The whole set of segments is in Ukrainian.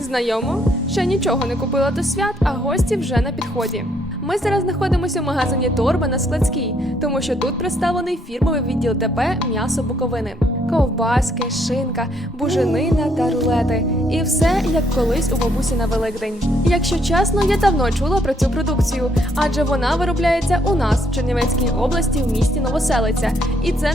Знайомо? Ще нічого не купила до свят, а гості вже на підході. Ми зараз знаходимося в магазині Торба на Складській, тому що тут представлений фірмовий відділ ТП м'ясо Буковини. Ковбаски, шинка, буженина та рулети. І все як колись у бабусі на Великдень. Якщо чесно, я давно чула про цю продукцію, адже вона виробляється у нас в Чернівецькій області в місті Новоселиця. І це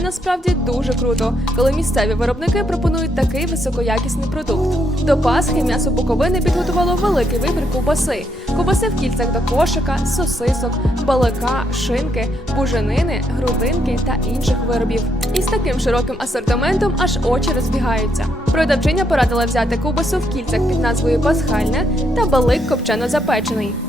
насправді дуже круто, коли місцеві виробники пропонують такий високоякісний продукт. До Пасхи м'ясо Буковини підготувало великий вибір ковбаси. Ковбаси в кільцях до кошика, сосисок, балика, шинки, буженини, грудинки та інших виробів. І з таким широким асортиментом аж очі розбігаються. Продавчиня порадила взяти ковбасу в кільцях під назвою Пасхальне та балик копчено запечений.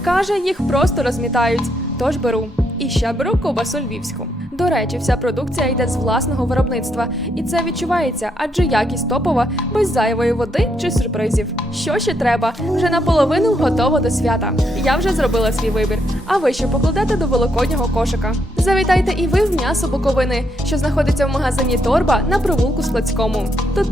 Каже, їх просто розмітають. Тож беру. І ще беру кобасу львівську. До речі, вся продукція йде з власного виробництва, і це відчувається, адже якість топова, без зайвої води чи сюрпризів. Що ще треба? Вже наполовину готово до свята. Я вже зробила свій вибір. А ви що покладете до великоднього кошика? Завітайте і ви в м'ясо Буковини, що знаходиться в магазині Торба на провулку Складському. Тут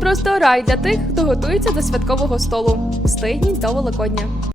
просто рай для тих, хто готується до святкового столу. Встигніть до Великодня.